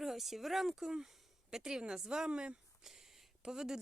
Доброго всім ранку. Петрівна з вами. Поведу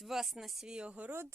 вас на свій огород.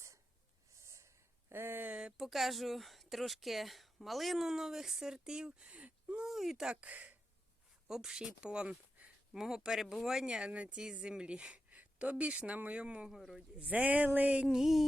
Е, покажу трошки малину нових сортів. Ну і так, общий план мого перебування на цій землі. Тобі ж на моєму огороді. Зеленіє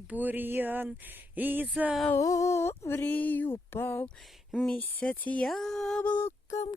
бур'ян і за обрій упав місяць яблуком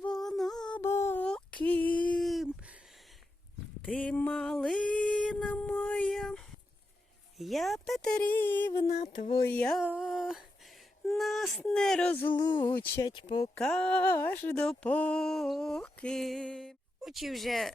червонобоким. Ти малина моя, я Петрівна твоя, нас не розлучать покаж допоки. Очі вже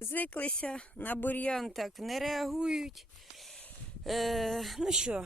звиклися, на бур'ян так не реагують. Е, ну що,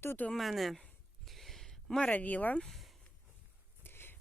тут у мене маравіла.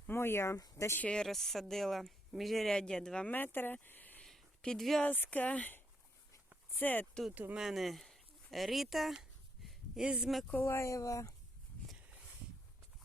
Моя, те, що я розсадила, міжряддя 2 метри. Підв'язка. Це тут у мене Ріта із Миколаєва.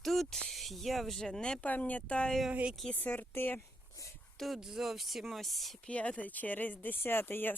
Тут я вже не пам'ятаю, які сорти. Тут зовсім ось п'яте через десяте я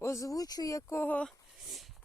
озвучу якого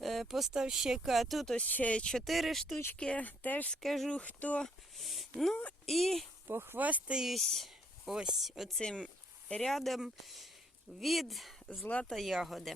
е, поставщика. Тут ось ще чотири штучки, теж скажу хто. Ну і похвастаюсь ось оцим рядом від злата ягоди.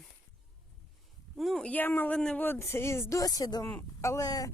Ну, я маленевод із досвідом, але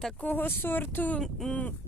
такого сорту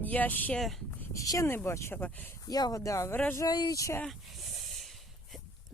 я ще, ще не бачила. Ягода вражаюча.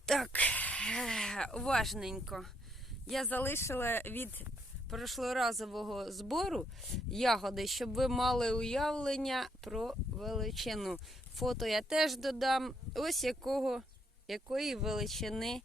Так, е, уважненько. Я залишила від прошлоразового збору ягоди, щоб ви мали уявлення про величину. Фото я теж додам. Ось якого, якої величини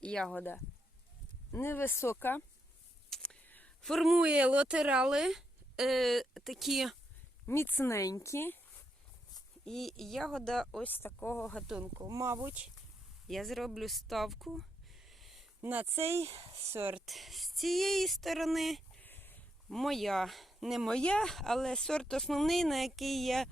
ягода. Невисока. Формує латерали е, такі міцненькі. І ягода ось такого гатунку. Мабуть, я зроблю ставку на цей сорт. З цієї сторони моя. Не моя, але сорт основний, на який я,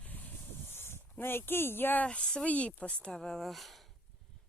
на який я свої поставила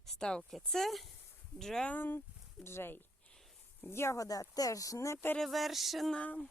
ставки. Це Джан Джей. Ягода теж не перевершена.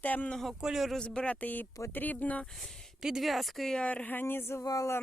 Темного кольору збирати її потрібно. Підв'язку я організувала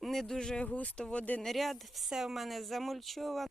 не дуже густо в один ряд. Все у мене замульчовано.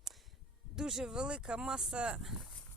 Дуже велика маса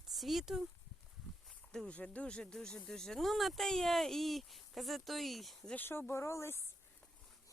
цвіту. Дуже, дуже, дуже. Ну, на те я і казати, за що боролись,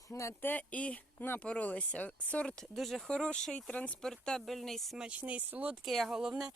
на те і напоролися. Сорт дуже хороший, транспортабельний, смачний, солодкий, а головне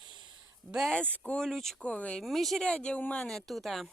безколючковий. Міжряддя у мене тут а,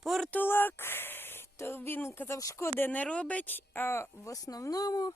портулак, то він казав, шкоди не робить, а в основному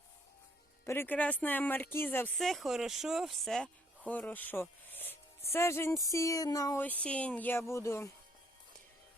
прекрасна маркіза, все хорошо, все хорошо. Саженці на осінь я буду.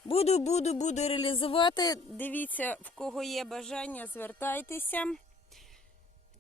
Буду, буду, буду реалізувати. Дивіться, в кого є бажання, звертайтеся.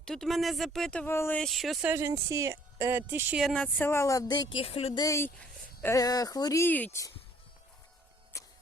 Тут мене запитували, що саженці, е, ті, що я надсилала деяких людей, е, хворіють.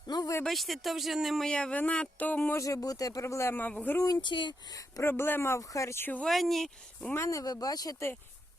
Ну, вибачте, то вже не моя вина, то може бути проблема в ґрунті, проблема в харчуванні. У мене ви бачите,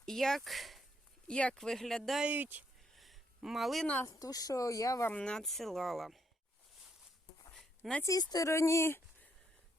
як, як виглядають малина, ту, що я вам надсилала. На цій стороні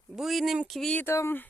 буйним квітом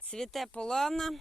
цвіте полана.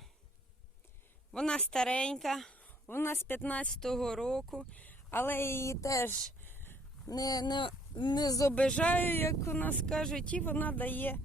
Вона старенька, вона з 15-го року, але її теж не, не, не зобижаю, як у нас кажуть, і вона дає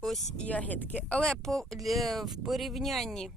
ось ягідки. Але по, е, в порівнянні,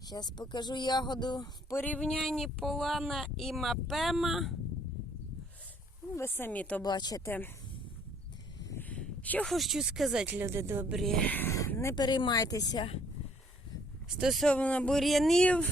зараз покажу ягоду, в порівнянні полана і мапема, ну, ви самі то бачите. Що хочу сказати, люди добрі, не переймайтеся. Стосовно бур'янів,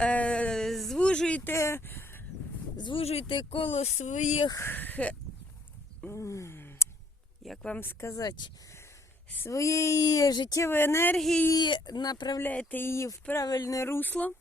е, звужуйте, звужуйте коло своїх, як вам сказати, своєї життєвої енергії, направляйте її в правильне русло.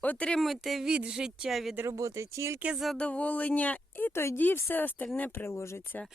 Отримуйте від життя, від роботи тільки задоволення, і тоді все остальне приложиться.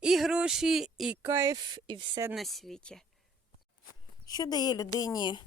І гроші, і кайф, і все на світі. Що дає людині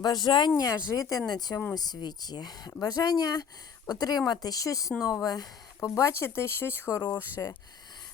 бажання жити на цьому світі? Бажання отримати щось нове, побачити щось хороше,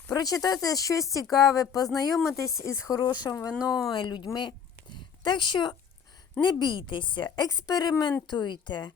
прочитати щось цікаве, познайомитись із хорошими новими людьми. Так що не бійтеся, експериментуйте,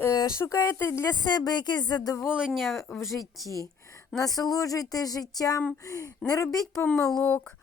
е, шукайте для себе якесь задоволення в житті, насолоджуйтесь життям, не робіть помилок,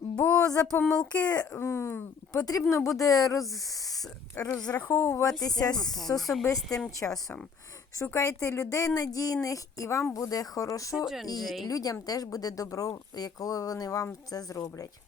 бо за помилки м, потрібно буде роз, розраховуватися Ось з особистим часом. Шукайте людей надійних, і вам буде хорошо, Це Джон і Джей. людям теж буде добро, коли вони вам це зроблять.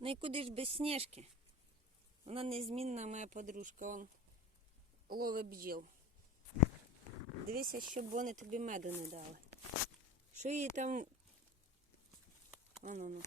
Ну і куди ж без сніжки? Вона незмінна моя подружка, он ловить бджіл. Дивися, щоб вони тобі меду не дали. Що її там. Воно, ну.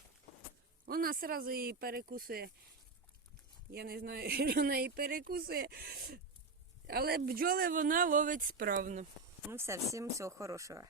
Вона одразу її перекусує. Я не знаю, що вона її перекусує. Але бджоли вона ловить справно. Ну все, всім всього хорошого.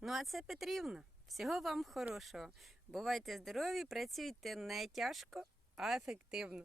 Ну, а це Петрівна. Всього вам хорошого. Бувайте здорові, працюйте не тяжко, а ефективно.